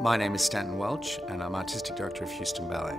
My name is Stanton Welch, and I'm Artistic Director of Houston Ballet.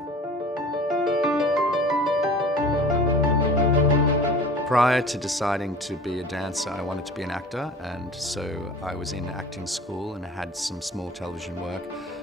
Prior to deciding to be a dancer, I wanted to be an actor, and so I was in acting school and had some small television work.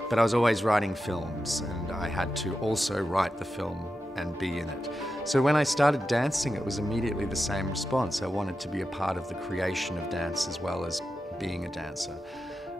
But I was always writing films, and I had to also write the film and be in it. So when I started dancing, it was immediately the same response. I wanted to be a part of the creation of dance as well as being a dancer.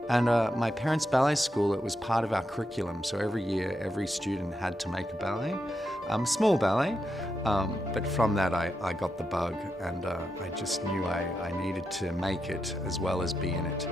And uh, my parents' ballet school, it was part of our curriculum. So every year, every student had to make a ballet, um, small ballet. Um, but from that, I, I, got the bug, and uh, I just knew I, I needed to make it as well as be in it.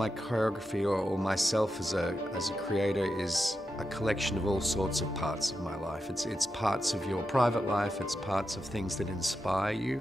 my choreography or, myself as a, as a creator is a collection of all sorts of parts of my life. It's, it's parts of your private life, it's parts of things that inspire you.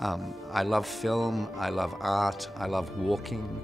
Um, I love film, I love art, I love walking,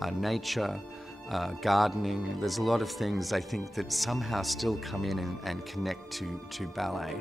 uh, nature, uh, gardening. There's a lot of things I think that somehow still come in and, and connect to, to ballet.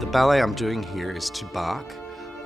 The ballet I'm doing here is to Bach.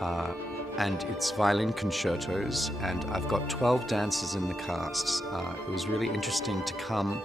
Uh, and it's violin concertos, and I've got 12 dancers in the casts. Uh, it was really interesting to come,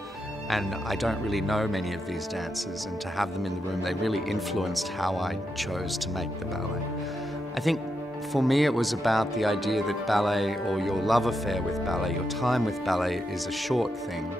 and I don't really know many of these dancers, and to have them in the room, they really influenced how I chose to make the ballet. I think for me, it was about the idea that ballet, or your love affair with ballet, your time with ballet, is a short thing.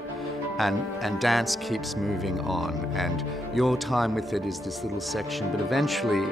And, and dance keeps moving on, and your time with it is this little section, but eventually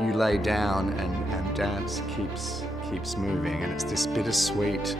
you lay down and, and dance keeps keeps moving and it's this bittersweet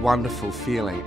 wonderful feeling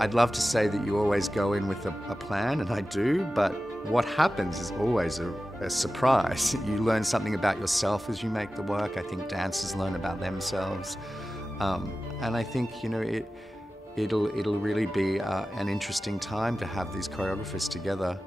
I'd love to say that you always go in with a, a plan and I do but what happens is always a, a surprise you learn something about yourself as you make the work I think dancers learn about themselves um, and I think you know it it'll it'll really be uh, an interesting time to have these choreographers together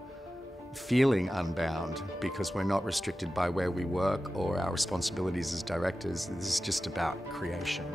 feeling unbound because we're not restricted by where we work or our responsibilities as directors. This is just about creation.